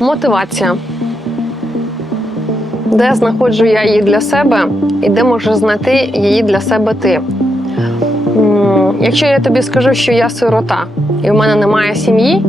Мотивація. Де знаходжу я її для себе і де можеш знайти її для себе ти? Якщо я тобі скажу, що я сирота, і в мене немає сім'ї,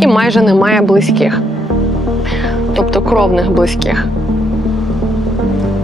і майже немає близьких, тобто кровних близьких.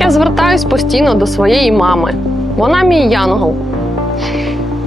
Я звертаюсь постійно до своєї мами. Вона мій янгол.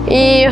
І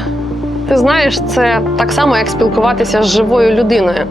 ти знаєш, це так само, як спілкуватися з живою людиною.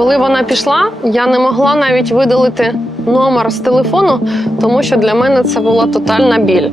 Коли вона пішла, я не могла навіть видалити номер з телефону, тому що для мене це була тотальна біль.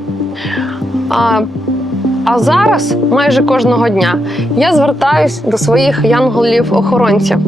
А, а зараз, майже кожного дня, я звертаюсь до своїх янголів-охоронців.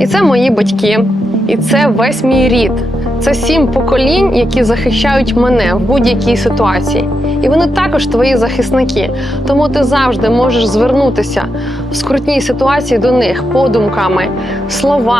І це мої батьки, і це весь мій рід. Це сім поколінь, які захищають мене в будь-якій ситуації. І вони також твої захисники. Тому ти завжди можеш звернутися в скрутній ситуації до них подумками, словами.